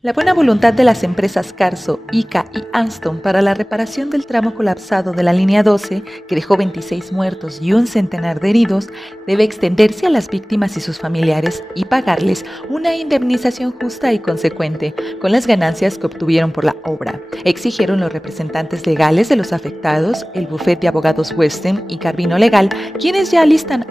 La buena voluntad de las empresas Carso, ICA y Anston para la reparación del tramo colapsado de la línea 12, que dejó 26 muertos y un centenar de heridos, debe extenderse a las víctimas y sus familiares y pagarles una indemnización justa y consecuente con las ganancias que obtuvieron por la obra, exigieron los representantes legales de los afectados, el bufete de abogados Weston y Carvino Legal, quienes ya listan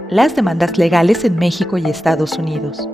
las demandas legales en México y Estados Unidos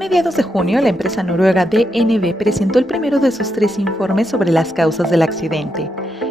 mediados de junio, la empresa noruega DNB presentó el primero de sus tres informes sobre las causas del accidente.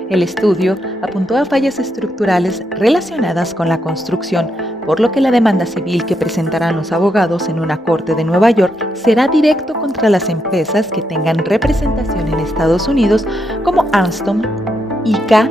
El estudio apuntó a fallas estructurales relacionadas con la construcción, por lo que la demanda civil que presentarán los abogados en una corte de Nueva York será directo contra las empresas que tengan representación en Estados Unidos como Armstrong, ICA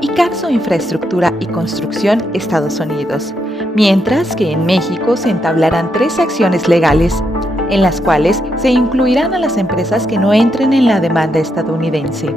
y Carso Infraestructura y Construcción Estados Unidos, mientras que en México se entablarán tres acciones legales en las cuales se incluirán a las empresas que no entren en la demanda estadounidense.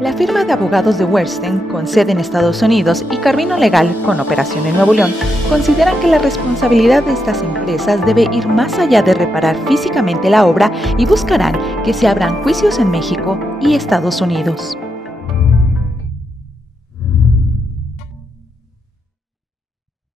La firma de abogados de Weston, con sede en Estados Unidos, y Carvino Legal, con operación en Nuevo León, consideran que la responsabilidad de estas empresas debe ir más allá de reparar físicamente la obra y buscarán que se abran juicios en México y Estados Unidos.